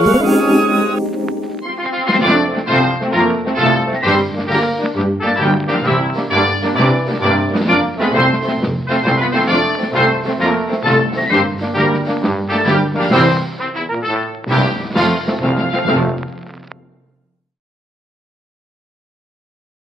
Música